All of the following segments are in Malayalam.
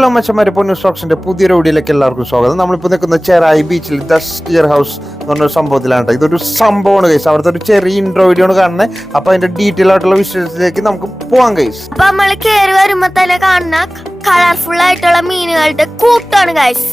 ഹലോ മച്ചന്മാരെ പൊന്നു സ്റ്റോക്സിന്റെ പുതിയൊരു വീഡിയോയിലേക്ക് എല്ലാവർക്കും സ്വാഗതം. നമ്മളിപ്പോൾ നിൽക്കുന്ന ചെറായി ബീച്ചിൽ ദ സ്റ്റിയർ ഹൗസ് എന്ന് പറഞ്ഞൊരു സംഭവത്തിലാണ്. ഇതൊരു സംഭവമാണ് കൈസ് അവിടുത്തെ ഒരു ചെറിയ ഇൻട്രോ വീഡിയോ ആണ് കാണുന്നത് അപ്പോൾ അതിന്റെ ഡീറ്റെയിൽ ആയിട്ടുള്ള വിശേഷത്തിലേക്ക് നമുക്ക് പോവാം കൈസ് അപ്പൊ നമ്മൾ കയറി വരുമ്പോ തന്നെ കാണുന്ന കളർഫുൾ ആയിട്ടുള്ള മീനുകളുടെ കൂട്ടാണ് കൈസ്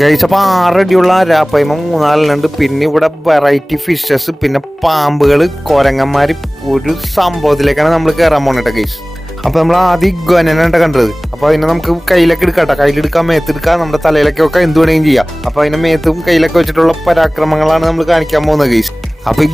ഗൈസ് അപ്പോൾ ആറടിയുള്ള അരാപ്പയ്മ മൂന്നാലിനുണ്ട് പിന്നെ ഇവിടെ വെറൈറ്റി ഫിഷസ് പിന്നെ പാമ്പുകൾ കൊരങ്ങന്മാർ ഒരു സംഭവത്തിലേക്കാണ് നമ്മൾ കയറാൻ പോണേട്ടോ ഗൈസ് അപ്പോൾ നമ്മൾ ആദ്യം ഗനനാണ് കണ്ടത്. അപ്പോൾ അതിനെ നമുക്ക് കയ്യിലൊക്കെ എടുക്കാട്ടോ. കയ്യിലെടുക്കാം മേത്തെടുക്കാം നമ്മുടെ തലയിലൊക്കെ ഒക്കെ എന്ത് വേണമെങ്കിലും ചെയ്യാം. അപ്പോൾ അതിനെ മേത്തും കയ്യിലൊക്കെ വെച്ചിട്ടുള്ള പരാക്രമങ്ങളാണ് നമ്മൾ കാണിക്കാൻ പോകുന്നത് ഗൈസ് അപ്പോൾ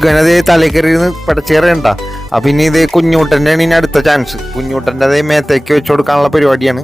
തലയിൽ കയറിയിരുന്ന് പടച്ചേറേണ്ട അപ്പം ഇനി ഇതേ കുഞ്ഞൂട്ടന്റെ ഇനി അടുത്ത ചാൻസ് കുഞ്ഞൂട്ടന്റെ അതേ മേത്തേക്ക് വെച്ചു കൊടുക്കാനുള്ള പരിപാടിയാണ്.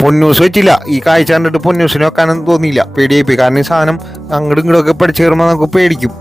പൊന്നൂസ് വെച്ചില്ല. ഈ കാഴ്ച കണ്ടിട്ട് പൊന്നൂസിനെ വെക്കാനൊന്നും തോന്നിയില്ല. പേടിയായിപ്പോയി. കാരണം ഈ സാധനം അങ്ങോട്ടും ഇങ്ങോട്ടും ഒക്കെ പഠിച്ചു കയറുമ്പോൾ നമുക്ക് പേടിക്കും.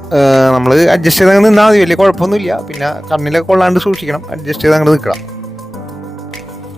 നമ്മൾ അഡ്ജസ്റ്റ് ചെയ്ത് നിന്നാൽ മതി. വലിയ കുഴപ്പമൊന്നുമില്ല. പിന്നെ കണ്ണിലൊക്കെ കൊള്ളാണ്ട് സൂക്ഷിക്കണം. അഡ്ജസ്റ്റ് ചെയ്ത് അങ്ങോട്ട് നിൽക്കണം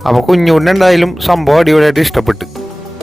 അപ്പോൾ കുഞ്ഞൂടിന് എന്തായാലും സംഭവം അടിപൊളിയായിട്ട് ഇഷ്ടപ്പെട്ടു.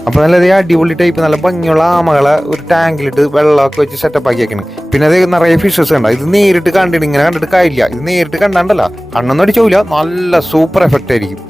അപ്പോൾ നല്ല അടിപൊളി ടൈപ്പ് നല്ല ഭംഗിയുള്ള ആമകളെ ഒരു ടാങ്കിലിട്ട് വെള്ളമൊക്കെ വെച്ച് സെറ്റപ്പ് ആക്കി വെക്കണം. പിന്നെ അത് നിറയെ ഫിഷസ് ഉണ്ട് ഇത് നേരിട്ട് കണ്ടിട്ട് ഇങ്ങനെ കണ്ടിട്ട് കാര്യമില്ല. ഇത് നേരിട്ട് കണ്ടാണ്ടല്ല. കണ്ണൊന്നും അടിച്ചില്ല നല്ല സൂപ്പർ എഫക്റ്റ് ആയിരിക്കും.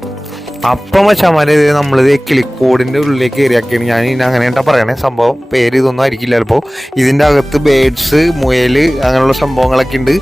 അപ്പം വെച്ചാൽ ഇത് നമ്മളിത് കിളിക്കോടിന്റെ ഉള്ളിലേക്ക് കയറിയാക്കിയാണ് ഞാൻ ഇനി അങ്ങനെ എന്താ പറയണേ. സംഭവം പേര് ഇതൊന്നും ആയിരിക്കില്ല ചിലപ്പോൾ ഇതിന്റെ അകത്ത് ബേഡ്സ് മുയൽ അങ്ങനെയുള്ള സംഭവങ്ങളൊക്കെ ഉണ്ട്.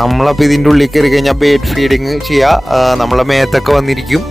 നമ്മളപ്പോൾ ഇതിന്റെ ഉള്ളിൽ കയറി കഴിഞ്ഞാൽ ബേഡ് ഫീഡിങ് ചെയ്യുക നമ്മളെ മേത്തൊക്കെ വന്നിരിക്കും.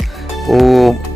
ഓ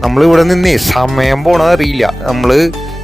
നമ്മളിവിടെ നിന്നേ സമയം പോണത് അറിയില്ല. നമ്മൾ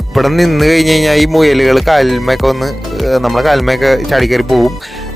ഇവിടെ നിന്ന് കഴിഞ്ഞ് കഴിഞ്ഞാൽ ഈ മുയലുകൾ കാൽമയൊക്കെ വന്ന് നമ്മളെ കാൽമയൊക്കെ ചാടിക്കയറി പോവും.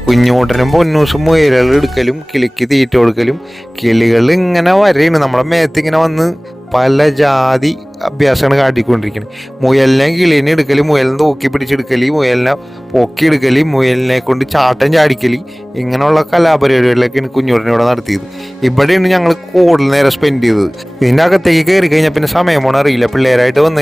കുഞ്ഞൂട്ടനും പൊന്നൂസും മുയലുകൾ എടുക്കലും കിളിക്ക് തീറ്റ കൊടുക്കലും കിളികൾ ഇങ്ങനെ വരെയാണ്. നമ്മളെ മേത്ത് ഇങ്ങനെ വന്ന് പല ജാതി അഭ്യാസമാണ് കാട്ടിക്കൊണ്ടിരിക്കുന്നത് മുയലിനെ കിളിനെ എടുക്കൽ മുയലിനെ തൂക്കി പിടിച്ചെടുക്കൽ മുയലിനെ പൊക്കിയെടുക്കൽ മുയലിനെ കൊണ്ട് ചാട്ടം ചാടിക്കൽ ഇങ്ങനെയുള്ള കലാപരിപാടികളിലൊക്കെയാണ് കുഞ്ഞൂട്ടനെ ഇവിടെ നടത്തിയത്. ഇവിടെയാണ് ഞങ്ങൾ കൂടുതൽ നേരം സ്പെൻഡ് ചെയ്തത്. ഇതിന്റെ അകത്തേക്ക് കയറി കഴിഞ്ഞാൽ പിന്നെ സമയം പോണ അറിയില്ല. പിള്ളേരായിട്ട് വന്നു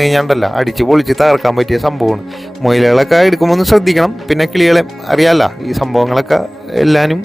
കഴിഞ്ഞാണ്ടല്ല അടിച്ച് പൊളിച്ച് തകർക്കാൻ പറ്റിയ സംഭവമാണ്. മുയലുകളൊക്കെ എടുക്കുമ്പോൾ ഒന്ന് ശ്രദ്ധിക്കണം. പിന്നെ കിളികളെ അറിയാമല്ല ഈ സംഭവങ്ങളൊക്കെ എല്ലാവരും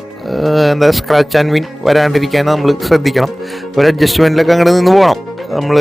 എന്താ സ്ക്രാച്ച് ആൻഡ് വിൻ വരാണ്ടിരിക്കാൻ നമ്മൾ ശ്രദ്ധിക്കണം. ഒരു അഡ്ജസ്റ്റ്മെന്റിലൊക്കെ അങ്ങോട്ട് നിന്ന് പോകണം നമ്മൾ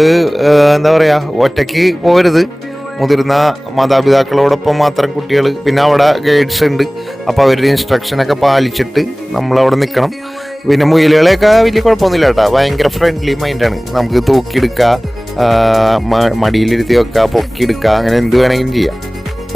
എന്താ പറയുക ഒറ്റയ്ക്ക് പോരുത് മുതിർന്ന മാതാപിതാക്കളോടൊപ്പം മാത്രം കുട്ടികൾ പിന്നെ അവിടെ ഗൈഡ്സ് ഉണ്ട്. അപ്പോൾ അവരുടെ ഇൻസ്ട്രക്ഷനൊക്കെ പാലിച്ചിട്ട് നമ്മൾ അവിടെ നിൽക്കണം പിന്നെ മുയലുകളെയൊക്കെ വലിയ കുഴപ്പമൊന്നുമില്ല കേട്ടോ. ഭയങ്കര ഫ്രണ്ട്ലി മൈൻഡാണ് നമുക്ക് തൂക്കിയെടുക്കുക മടിയിലിരുത്തി വെക്കുക പൊക്കിയെടുക്കുക അങ്ങനെ എന്ത് വേണമെങ്കിലും ചെയ്യാം.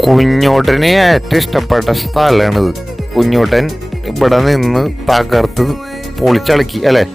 കുഞ്ഞോട്ടനെ ഏറ്റവും ഇഷ്ടപ്പെട്ട സ്ഥലമാണിത്. കുഞ്ഞോട്ടൻ ഇവിടെ നിന്ന് തകർത്ത് പൊളിച്ചളക്കി അല്ലേ?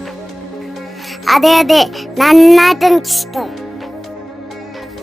അതെ അതെ. നന്നായിട്ട് എനിക്ക് ഇഷ്ടം.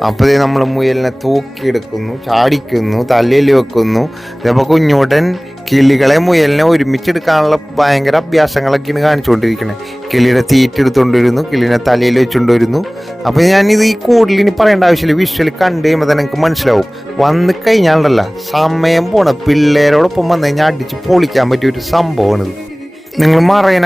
അപ്പോൾ നമ്മൾ മുയലിനെ തൂക്കിയെടുക്കുന്നു ചാടിക്കുന്നു തലയിൽ വെക്കുന്നു. ഇതപ്പോൾ കുഞ്ഞുടൻ കിളികളെ മുയലിനെ ഒരുമിച്ചെടുക്കാനുള്ള ഭയങ്കര അഭ്യാസങ്ങളൊക്കെയാണ് കാണിച്ചുകൊണ്ടിരിക്കുന്നത് കിളിയുടെ തീറ്റ എടുത്തുകൊണ്ടിരുന്നു കിളിനെ തലയിൽ വെച്ചുകൊണ്ടിരുന്നു അപ്പോൾ ഞാനിത് ഈ കൂടുതൽ പറയേണ്ട ആവശ്യമില്ല. വിഷ്വൽ കണ്ടു കഴിയുമ്പോൾ തന്നെ എനിക്ക് മനസ്സിലാവും. വന്ന് കഴിഞ്ഞാലുണ്ടല്ല സമയം പോണ പിള്ളേരോടൊപ്പം വന്നു കഴിഞ്ഞാൽ അടിച്ച് പൊളിക്കാൻ പറ്റിയ ഒരു സംഭവമാണിത്. നിങ്ങൾ മറൈൻ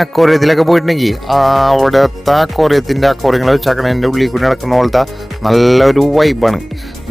അക്വറിയത്തിലൊക്കെ പോയിട്ടുണ്ടെങ്കിൽ അവിടുത്തെ അക്വറിയത്തിന്റെ അക്വറിയങ്ങൾ വെച്ചാക്കണതിന്റെ ഉള്ളിൽ കൂടി നടക്കുന്ന പോലത്തെ നല്ലൊരു വൈബാണ്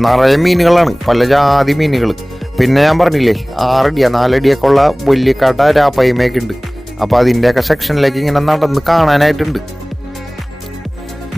നിറയെ മീനുകളാണ് പല ജാതി മീനുകൾ. പിന്നെ ഞാൻ പറഞ്ഞില്ലേ ആറടിയ നാലടിയൊക്കെ ഉള്ള വലിയക്കാട്ട രാപ്പയ്മയൊക്കെ ഉണ്ട്. അപ്പോൾ അതിന്റെയൊക്കെ സെക്ഷനിലേക്ക് ഇങ്ങനെ നടന്ന് കാണാനായിട്ടുണ്ട്.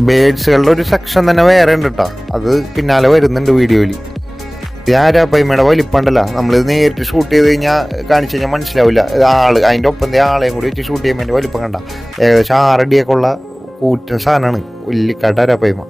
ബേഡ്സുകളുടെ ഒരു സെക്ഷൻ തന്നെ വേറെ ഉണ്ട് കേട്ടോ അത് പിന്നാലെ വരുന്നുണ്ട് വീഡിയോയിൽ. ഞാൻ രാപ്പയ്മയുടെ വലിപ്പമുണ്ടല്ലോ നമ്മളിത് നേരിട്ട് ഷൂട്ട് ചെയ്ത് കഴിഞ്ഞാൽ കാണിച്ചു കഴിഞ്ഞാൽ മനസ്സിലാവില്ല. ആൾ അതിന്റെ ഒപ്പം ആളെയും കൂടി വെച്ച് ഷൂട്ട് ചെയ്യുമ്പോൾ അതിന്റെ വലിപ്പം കണ്ട. ഏകദേശം ആറടിയൊക്കെ ഉള്ള കൂറ്റൻ സാധനമാണ് ഉല്ലിക്കാട്ടാര പൈമ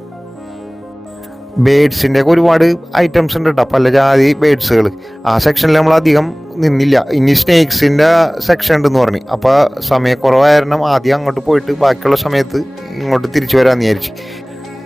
ബേഡ്സിന്റെ ഒക്കെ ഒരുപാട് ഐറ്റംസ് ഉണ്ട് കേട്ടോ പല ജാതി ബേഡ്സുകൾ ആ സെക്ഷനിൽ നമ്മൾ അധികം നിന്നില്ല. ഇനി സ്നേക്സിന്റെ സെക്ഷൻ ഉണ്ടെന്ന് പറഞ്ഞു. അപ്പോൾ സമയക്കുറവായ കാരണം ആദ്യം അങ്ങോട്ട് പോയിട്ട് ബാക്കിയുള്ള സമയത്ത് ഇങ്ങോട്ട് തിരിച്ചു വരാമെന്ന് വിചാരിച്ചു.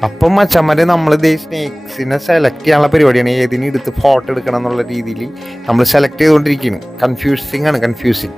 അപ്പം മച്ചന്മാരെ നമ്മൾ സ്നേക്സിനെ സെലക്ട് ചെയ്യാനുള്ള പരിപാടിയാണ്. ഏതിനും എടുത്ത് ഫോട്ടോ എടുക്കണം എന്നുള്ള രീതിയിൽ നമ്മൾ സെലക്ട് ചെയ്തുകൊണ്ടിരിക്കുന്നു കൺഫ്യൂസിങ് ആണ് കൺഫ്യൂസിങ്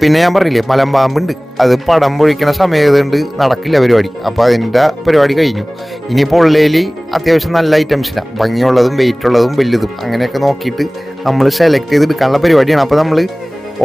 പിന്നെ ഞാൻ പറഞ്ഞില്ലേ മലമ്പാമ്പുണ്ട്. അത് പടം പൊഴിക്കണ സമയത്തുണ്ട് നടക്കില്ല പരിപാടി. അപ്പോൾ അതിന്റെ പരിപാടി കഴിഞ്ഞു. ഇനിയിപ്പോൾ ഉള്ളതിൽ അത്യാവശ്യം നല്ല ഐറ്റംസിനാണ് ഭംഗിയുള്ളതും വെയിറ്റ് ഉള്ളതും വലുതും അങ്ങനെയൊക്കെ നോക്കിയിട്ട് നമ്മൾ സെലക്ട് ചെയ്ത് എടുക്കാനുള്ള പരിപാടിയാണ്. അപ്പോൾ നമ്മൾ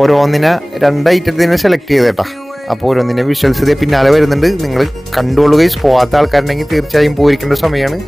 ഓരോന്നിനെ രണ്ട് ഐറ്റത്തിനെ സെലക്ട് ചെയ്തേട്ടാ. അപ്പോൾ ഓരോന്നിന്റെ വിഷ്വൽസ് ഇതേ പിന്നാലെ വരുന്നുണ്ട്. നിങ്ങൾ കണ്ടുകൊള്ളുകയും പോകാത്ത ആൾക്കാരുണ്ടെങ്കിൽ തീർച്ചയായും പോയിരിക്കേണ്ട സമയമാണ്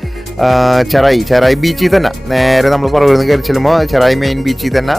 ചെറായി. ചെറായി ബീച്ചിൽ തന്നെ. നേരെ നമ്മൾ പറയുന്നത് കയറി ചെല്ലുമ്പോൾ ചെറായി മെയിൻ ബീച്ചിൽ തന്നെ.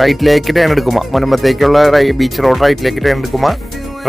റൈറ്റിലേക്ക് ടേൺ എടുക്കുമ്പോൾ മുൻപത്തേക്കുള്ള ബീച്ച് റോഡ് റൈറ്റിലേക്ക് ടേൺ എടുക്കുമ്പോൾ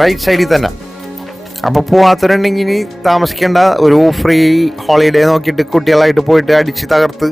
റൈറ്റ് സൈഡിൽ തന്നെ. അപ്പോൾ പോവാത്തവരുണ്ടെങ്കിൽ താമസിക്കേണ്ട ഒരു ഫ്രീ ഹോളിഡേ നോക്കിയിട്ട് കുട്ടികളായിട്ട് പോയിട്ട് അടിച്ച് തകർത്ത്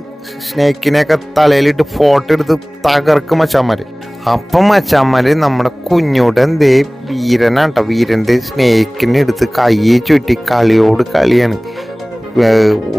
സ്നേക്കിനെയൊക്കെ തലയിലിട്ട് ഫോട്ടോ എടുത്ത് തകർക്കും മച്ചാന്മാര്. അപ്പം മച്ചാന്മാര് നമ്മുടെ കുഞ്ഞൂടൻ ദേ വീരനാട്ടോ. വീരന്റെ സ്നേക്കിനെ എടുത്ത് കൈ ചുറ്റി കളിയോട് കളിയാണ്.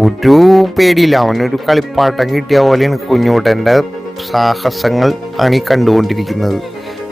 ഒരു പേടിയില്ല. അവനൊരു കളിപ്പാട്ടം കിട്ടിയ പോലെയാണ് കുഞ്ഞുടന്റെ സാഹസങ്ങൾ ആണ് ഈ കണ്ടുകൊണ്ടിരിക്കുന്നത്.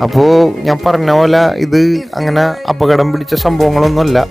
അപ്പോൾ ഞാൻ പറഞ്ഞ പോലെ ഇത് അങ്ങനെ അപകടം പിടിച്ച സംഭവങ്ങളൊന്നുമല്ല.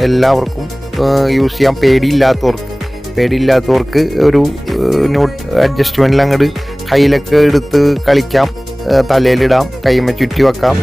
എല്ലാവർക്കും യൂസ് ചെയ്യാൻ പേടിയില്ലാത്തവർക്ക് പേടിയില്ലാത്തവർക്ക് ഒരു നോട്ട് അഡ്ജസ്റ്റ്മെന്റിൽ അങ്ങോട്ട് കയ്യിലൊക്കെ എടുത്ത് കളിക്കാം. തലയിലിടാം കൈമ ചുറ്റി വെക്കാം.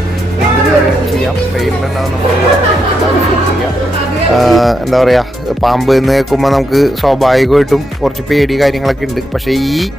എന്താ പറയുക പാമ്പ് എന്ന് കേൾക്കുമ്പോൾ നമുക്ക് സ്വാഭാവികമായിട്ടും കുറച്ച് പേടി കാര്യങ്ങളൊക്കെ ഉണ്ട്. പക്ഷേ ഈ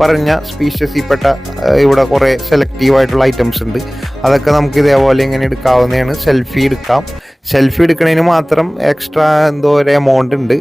പറഞ്ഞ സ്പീഷ്യസിൽപ്പെട്ട ഇവിടെ കുറേ സെലക്റ്റീവ് ആയിട്ടുള്ള ഐറ്റംസ് ഉണ്ട്. അതൊക്കെ നമുക്ക് ഇതേപോലെ ഇങ്ങനെ എടുക്കാവുന്നതാണ്. സെൽഫി എടുക്കാം. സെൽഫി എടുക്കുന്നതിന് മാത്രം എക്സ്ട്രാ എന്തോ ഒരു എമൗണ്ട് ഉണ്ട്.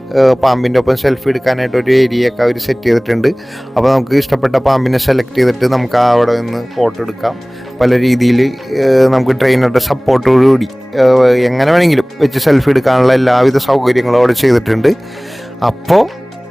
പാമ്പിന്റെ ഒപ്പം സെൽഫി എടുക്കാനായിട്ട് ഒരു ഏരിയ ഒക്കെ അവർ സെറ്റ് ചെയ്തിട്ടുണ്ട്. അപ്പോൾ നമുക്ക് ഇഷ്ടപ്പെട്ട പാമ്പിനെ സെലക്ട് ചെയ്തിട്ട് നമുക്ക് അവിടെ നിന്ന് ഫോട്ടോ എടുക്കാം. പല രീതിയിൽ നമുക്ക് ട്രെയിനറുടെ സപ്പോർട്ടോടുകൂടി എങ്ങനെ വേണമെങ്കിലും വെച്ച് സെൽഫി എടുക്കാനുള്ള എല്ലാവിധ സൗകര്യങ്ങളും അവിടെ ചെയ്തിട്ടുണ്ട്. അപ്പോൾ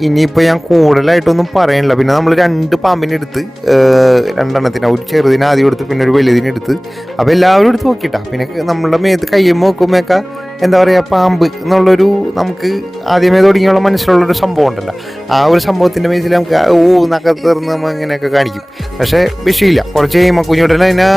ഇനിയിപ്പോൾ ഞാൻ കൂടുതലായിട്ടൊന്നും പറയണില്ല. പിന്നെ നമ്മൾ രണ്ട് പാമ്പിനെടുത്ത് രണ്ടെണ്ണത്തിന് ഒരു ചെറുതിനെ ആദ്യം എടുത്ത് പിന്നെ ഒരു വലിയതിനെടുത്ത് അപ്പോൾ എല്ലാവരും എടുത്ത് നോക്കിയിട്ടാ. പിന്നെ നമ്മളുടെ മേത്ത് കയ്യുമ്പോൾ നോക്കുമ്പോഴൊക്കെ എന്താ പറയുക പാമ്പ് എന്നുള്ളൊരു നമുക്ക് ആദ്യമേ തുടങ്ങിയുള്ള മനസ്സിലുള്ളൊരു സംഭവം ഉണ്ടല്ലോ. ആ ഒരു സംഭവത്തിന്റെ മേസിൽ നമുക്ക് ഓ നക്ക തീർന്ന് നമ്മൾ ഇങ്ങനെയൊക്കെ കാണിക്കും. പക്ഷേ വിഷയമില്ല കുറച്ച് കഴിയുമ്പോൾ കുഞ്ഞുടനെ അതിനെ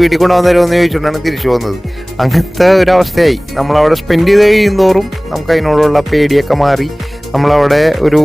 വീട്ടിൽ കൊണ്ടുവന്ന് തരുമെന്ന് ചോദിച്ചുകൊണ്ടാണ് തിരിച്ചു പോകുന്നത് അങ്ങനത്തെ ഒരവസ്ഥയായി നമ്മളവിടെ സ്പെൻഡ് ചെയ്ത് കഴിയുന്തോറും നമുക്ക് അതിനോടുള്ള പേടിയൊക്കെ മാറി. നമ്മളവിടെ ഒരു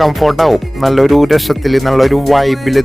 കംഫോർട്ടാവും നല്ലൊരു രസത്തിൽ നല്ലൊരു വൈബിൽ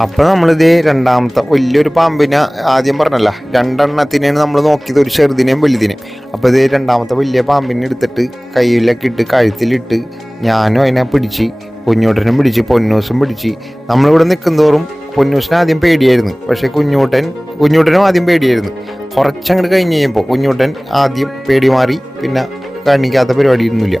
അപ്പോൾ നമ്മളിത് രണ്ടാമത്തെ വലിയൊരു പാമ്പിനെ ആദ്യം പറഞ്ഞല്ല. രണ്ടെണ്ണത്തിനെയാണ് നമ്മൾ നോക്കിയത് ഒരു ചെറുതിനെയും വലുതിനെയും. അപ്പോൾ ഇത് രണ്ടാമത്തെ വലിയ പാമ്പിനെ എടുത്തിട്ട് കയ്യിലൊക്കെ ഇട്ട് കഴുത്തിലിട്ട് ഞാനും അതിനെ പിടിച്ച് കുഞ്ഞൂട്ടനും പിടിച്ച് പൊന്നൂസും പിടിച്ച്. നമ്മളിവിടെ നിൽക്കുന്നതോറും പൊന്നൂസിന് ആദ്യം പേടിയായിരുന്നു. പക്ഷേ കുഞ്ഞൂട്ടൻ കുഞ്ഞൂട്ടനും ആദ്യം പേടിയായിരുന്നു. കുറച്ചങ്ങോട്ട് കഴിഞ്ഞ് കഴിയുമ്പോൾ കുഞ്ഞൂട്ടൻ ആദ്യം പേടി മാറി പിന്നെ കാണിക്കാത്ത പരിപാടിയൊന്നുമില്ല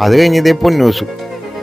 അത് കഴിഞ്ഞതേ പൊന്നൂസും.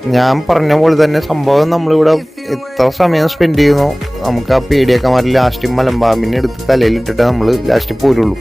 ഞാൻ പറഞ്ഞ പോലെ തന്നെ സംഭവം നമ്മളിവിടെ എത്ര സമയം സ്പെൻഡ് ചെയ്യുന്നു. നമുക്ക് ആ പേടിയൊക്കെ മാറി ലാസ്റ്റ് മലമ്പാമ്പിനെ എടുത്ത് തലയിലിട്ടിട്ട് നമ്മൾ ലാസ്റ്റ് പോരുള്ളൂ.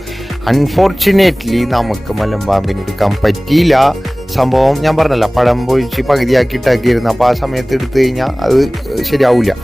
അൺഫോർച്ചുനേറ്റ്ലി നമുക്ക് മലമ്പാമ്പിനെ എടുക്കാൻ പറ്റിയില്ല. സംഭവം ഞാൻ പറഞ്ഞല്ല പഴം പൊഴിച്ച് പകുതിയാക്കി ഇട്ടാക്കിയിരുന്നു. അപ്പോൾ ആ സമയത്ത് എടുത്തു കഴിഞ്ഞാൽ അത് ശരിയാവില്ല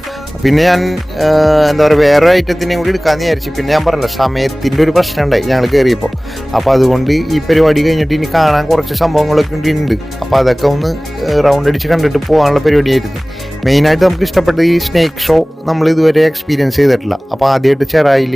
പിന്നെ ഞാൻ എന്താ പറയുക വേറെ ഐറ്റത്തിനെയും കൂടി എടുക്കാമെന്ന് വിചാരിച്ചു. പിന്നെ ഞാൻ പറഞ്ഞില്ല സമയത്തിന്റെ ഒരു പ്രശ്നം ഉണ്ടായി ഞങ്ങൾ കയറിയപ്പോൾ അപ്പോൾ അതുകൊണ്ട് ഈ പരിപാടി കഴിഞ്ഞിട്ട് ഇനി കാണാൻ കുറച്ച് സംഭവങ്ങളൊക്കെ ഉണ്ട് അപ്പോൾ അതൊക്കെ ഒന്ന് റൗണ്ട് അടിച്ച് കണ്ടിട്ട് പോകാനുള്ള പരിപാടിയായിരുന്നു. മെയിനായിട്ട് നമുക്ക് ഇഷ്ടപ്പെട്ട ഈ സ്നേക്ക് ഷോ നമ്മൾ ഇതുവരെ എക്സ്പീരിയൻസ് ചെയ്തിട്ടില്ല. അപ്പോൾ ആദ്യമായിട്ട് ചെറായിൽ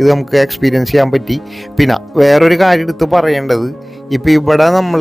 ഇത് നമുക്ക് എക്സ്പീരിയൻസ് ചെയ്യാൻ പറ്റി. പിന്നെ വേറൊരു കാര്യം എടുത്ത് പറയേണ്ടത് ഇപ്പോൾ ഇവിടെ നമ്മൾ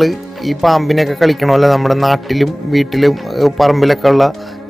ഈ പാമ്പിനൊക്കെ കളിക്കണമല്ലോ. നമ്മുടെ നാട്ടിലും വീട്ടിലും പറമ്പിലൊക്കെ ഉള്ള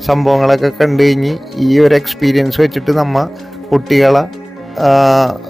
സംഭവങ്ങളൊക്കെ കണ്ടു കഴിഞ്ഞ് ഈ ഒരു എക്സ്പീരിയൻസ് വെച്ചിട്ട് നമ്മ കുട്ടികളെ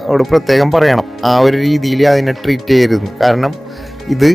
അവിടെ പ്രത്യേകം പറയണം. ആ ഒരു രീതിയിൽ അതിനെ ട്രീറ്റ് ചെയ്യരുത്. കാരണം ഇത്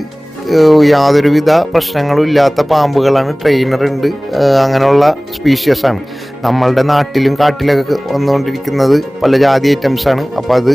യാതൊരുവിധ പ്രശ്നങ്ങളും ഇല്ലാത്ത പാമ്പുകളാണ്. ട്രെയിനർ ഉണ്ട് അങ്ങനെയുള്ള സ്പീഷ്യസാണ് നമ്മളുടെ നാട്ടിലും കാട്ടിലൊക്കെ വന്നുകൊണ്ടിരിക്കുന്നത് പല ജാതി ഐറ്റംസാണ് അപ്പോൾ അത്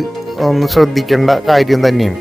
ഒന്ന് ശ്രദ്ധിക്കേണ്ട കാര്യം തന്നെയാണ്.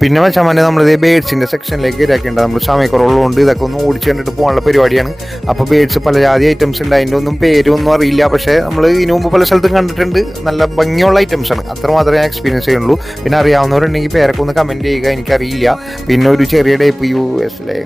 പിന്നെ വെച്ചാൽ നമ്മളിത് ബേഡ്സിന്റെ സെക്ഷനിലേക്ക് ഇരാക്കേണ്ട നമ്മൾ സമയക്കുറവുള്ളതുകൊണ്ട് ഇതൊക്കെ ഒന്ന് ഓടിച്ച് കണ്ടിട്ട് പോകാനുള്ള പരിപാടിയാണ്. അപ്പോൾ ബേഡ്സ് പല ജാതി ഐറ്റംസ് ഉണ്ട്. അതിന്റെ ഒന്നും പേരൊന്നും അറിയില്ല. പക്ഷേ നമ്മൾ ഇതിനു മുമ്പ് പല സ്ഥലത്തും കണ്ടിട്ടുണ്ട്. നല്ല ഭംഗിയുള്ള ഐറ്റംസ് ആണ്. അത്ര മാത്രമേ ഞാൻ എക്സ്പീരിയൻസ് ചെയ്യുള്ളൂ പിന്നെ അറിയാവുന്നവരുണ്ടെങ്കിൽ പേരൊക്കെ ഒന്ന് കമന്റ് ചെയ്യുക. എനിക്കറിയില്ല. പിന്നെ ഒരു ചെറിയ ടൈപ്പ് യു എസിലെ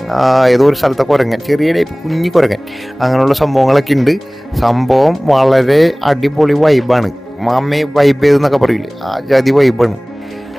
ഏതോ ഒരു സ്ഥലത്തെ കുരങ്ങൻ. ചെറിയ ടൈപ്പ് കുഞ്ഞി കുരങ്ങൻ. അങ്ങനെയുള്ള സംഭവങ്ങളൊക്കെ ഉണ്ട്. സംഭവം വളരെ അടിപൊളി വൈബാണ് മാമേ വൈബ് ചെയ്തെന്നൊക്കെ പറയില്ലേ ആ ജാതി വൈബാണ്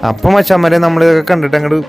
അപ്പം മച്ചാന്മാരെ നമ്മളിതൊക്കെ കണ്ടിട്ട് അങ്ങോട്ട്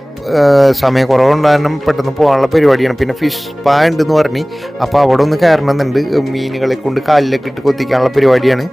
സമയക്കുറവുണ്ട് കാരണം പെട്ടെന്ന് പോകാനുള്ള പരിപാടിയാണ്. പിന്നെ ഫിഷ് സ്പാ ഉണ്ടെന്ന് പറഞ്ഞ് അപ്പോൾ അവിടെ ഒന്ന് കയറണമെന്നുണ്ട്. മീനുകളെ കൊണ്ട് കാലിലൊക്കെ ഇട്ട് കൊത്തിക്കാനുള്ള പരിപാടിയാണ്.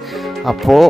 അപ്പോൾ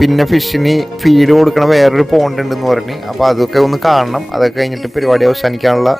പിന്നെ ഫിഷിന് ഫീഡ് കൊടുക്കണ വേറൊരു പോണ്ട് ഉണ്ടെന്ന് പറഞ്ഞ് അപ്പോൾ അതൊക്കെ ഒന്ന് കാണണം. അതൊക്കെ കഴിഞ്ഞിട്ട് പരിപാടി അവസാനിക്കാനുള്ള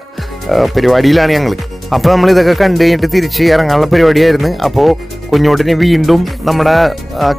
പരിപാടിയിലാണ് ഞങ്ങൾ അപ്പോൾ നമ്മൾ ഇതൊക്കെ കണ്ടു കഴിഞ്ഞിട്ട് തിരിച്ച് ഇറങ്ങാനുള്ള പരിപാടിയായിരുന്നു. അപ്പോൾ കുഞ്ഞോട്ടിന് വീണ്ടും നമ്മുടെ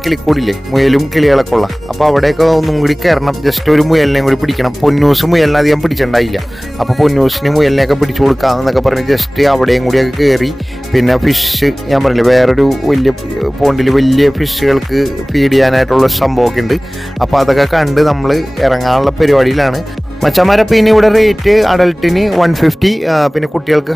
കിളിക്കൂടില്ലേ മുയലും കിളികളൊക്കെ ഉള്ള അപ്പോൾ അവിടെയൊക്കെ ഒന്നും കൂടി കയറണം. ജസ്റ്റ് ഒരു മുയലിനെയും കൂടി പിടിക്കണം. പൊന്നൂസ് മുയലിനെ അധികം പിടിച്ചിട്ടുണ്ടായില്ല. അപ്പോൾ പൊന്നൂസിന് മുയലിനെയൊക്കെ പിടിച്ചു കൊടുക്കാമെന്നൊക്കെ പറഞ്ഞ് ജസ്റ്റ് അവിടെയും കൂടിയൊക്കെ കയറി പിന്നെ ഫിഷ് ഞാൻ പറഞ്ഞില്ലേ വേറൊരു വലിയ പോണ്ടിൽ വലിയ ഫിഷുകൾക്ക് ഫീഡ് ചെയ്യാനായിട്ടുള്ള സംഭവമൊക്കെ ഉണ്ട്. അപ്പോൾ അതൊക്കെ കണ്ട് നമ്മൾ ഇറങ്ങാനുള്ള പരിപാടിയിലാണ്. മച്ചന്മാരെ പിന്നെ ഇവിടെ റേറ്റ് അഡൽട്ടിന് വൺ ഫിഫ്റ്റി പിന്നെ കുട്ടികൾക്ക്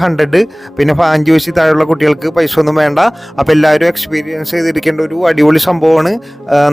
ഹൺഡ്രഡ് പിന്നെ അഞ്ച് വയസ്സിൽ താഴെയുള്ള കുട്ടികൾക്ക് പൈസ ഒന്നും വേണ്ട. അപ്പോൾ എല്ലാവരും എക്സ്പീരിയൻസ് ചെയ്തിരിക്കേണ്ട ഒരു അടിപൊളി സംഭവമാണ്.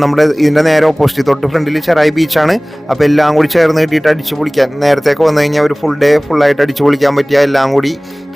നമ്മുടെ ഇതിന്റെ നേരെ ഓപ്പോസിറ്റ് തൊട്ട് ഫ്രണ്ടിൽ ചെറായി ബീച്ചാണ് അപ്പോൾ എല്ലാം കൂടി ചേർന്ന് കിട്ടിയിട്ട് അടിച്ചു പൊളിക്കാൻ. നേരത്തേക്ക് വന്നു കഴിഞ്ഞാൽ ഒരു ഫുൾ ഡേ ഫുള്ളായിട്ട് അടിച്ചു പൊളിക്കാൻ പറ്റിയ എല്ലാം കൂടി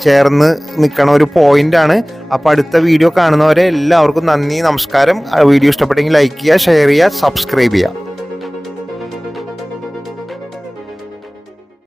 ചേർന്ന് നിൽക്കണ ഒരു പോയിന്റാണ് അപ്പോൾ അടുത്ത വീഡിയോ കാണുന്നവരെ എല്ലാവർക്കും നന്ദി നമസ്കാരം. വീഡിയോ ഇഷ്ടപ്പെട്ടെങ്കിൽ ലൈക്ക് ചെയ്യുക ഷെയർ ചെയ്യുക സബ്സ്ക്രൈബ് ചെയ്യുക.